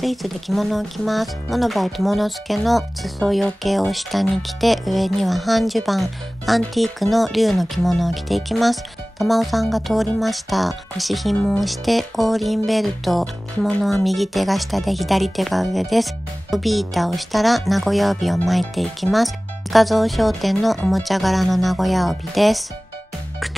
スイーツで着物を着ます。モノバイとモノスケの裾よけを下に着て、上には半襦袢、アンティークの竜の着物を着ていきます。玉尾さんが通りました。腰紐をして、オーリンベルト、着物は右手が下で左手が上です。帯板をしたら名古屋帯を巻いていきます。画像商店のおもちゃ柄の名古屋帯です。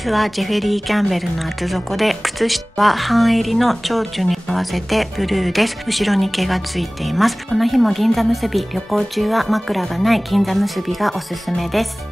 靴はジェフェリー・キャンベルの厚底で靴下は半襟の蝶々に合わせてブルーです。後ろに毛がついています。この日も銀座結び旅行中は枕がない銀座結びがおすすめです。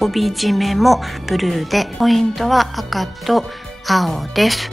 帯締めもブルーで。ポイントは赤と青です。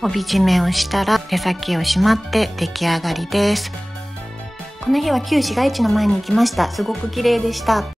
帯締めをしたら手先をしまって出来上がりです。この日は旧市街地の前に行きました。すごく綺麗でした。